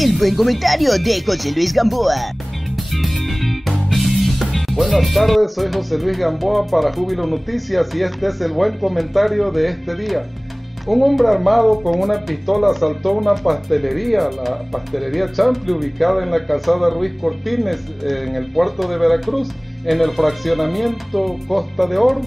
El buen comentario de José Luis Gamboa. Buenas tardes, soy José Luis Gamboa para Júbilo Noticias y este es el buen comentario de este día. Un hombre armado con una pistola asaltó una pastelería, la pastelería Chample, ubicada en la calzada Ruiz Cortines, en el puerto de Veracruz, en el fraccionamiento Costa de Oro.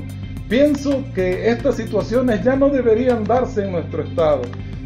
Pienso que estas situaciones ya no deberían darse en nuestro estado,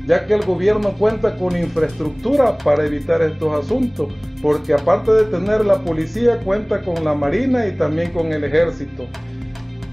ya que el gobierno cuenta con infraestructura para evitar estos asuntos, porque aparte de tener la policía, cuenta con la marina y también con el ejército.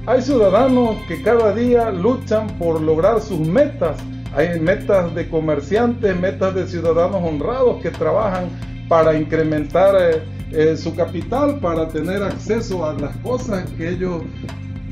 Hay ciudadanos que cada día luchan por lograr sus metas. Hay metas de comerciantes, metas de ciudadanos honrados que trabajan para incrementar eh, eh, su capital, para tener acceso a las cosas que ellos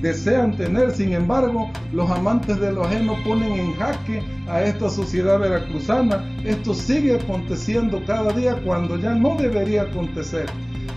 desean tener. Sin embargo, los amantes de lo ajeno ponen en jaque a esta sociedad veracruzana. Esto sigue aconteciendo cada día cuando ya no debería acontecer.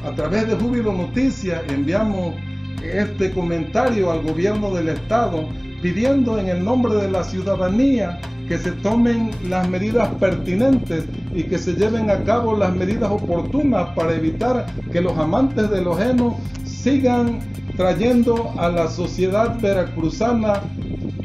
A través de Júbilo Noticias enviamos este comentario al gobierno del estado pidiendo en el nombre de la ciudadanía que se tomen las medidas pertinentes y que se lleven a cabo las medidas oportunas para evitar que los amantes de lo ajeno sigan trayendo a la sociedad veracruzana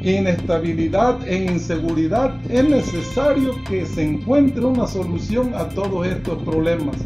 inestabilidad e inseguridad. Es necesario que se encuentre una solución a todos estos problemas.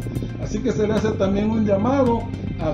Así que se le hace también un llamado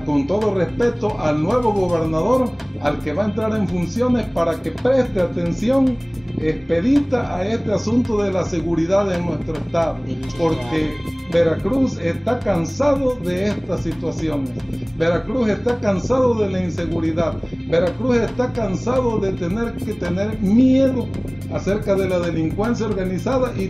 con todo respeto al nuevo gobernador, al que va a entrar en funciones para que preste atención expedita a este asunto de la seguridad en nuestro estado, porque Veracruz está cansado de estas situaciones. Veracruz está cansado de la inseguridad. Veracruz está cansado de tener que tener miedo acerca de la delincuencia organizada y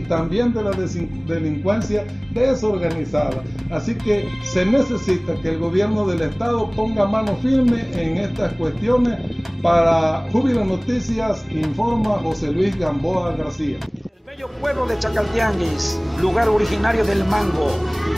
también de la delincuencia desorganizada. Así que se necesita que el gobierno del estado ponga mano firme en estas cuestiones. Para Júbilo Noticias informa José Luis Gamboa García. El bello pueblo de Chacaltianguis, lugar originario del mango,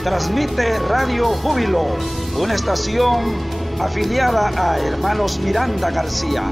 transmite Radio Júbilo, una estación afiliada a Hermanos Miranda García.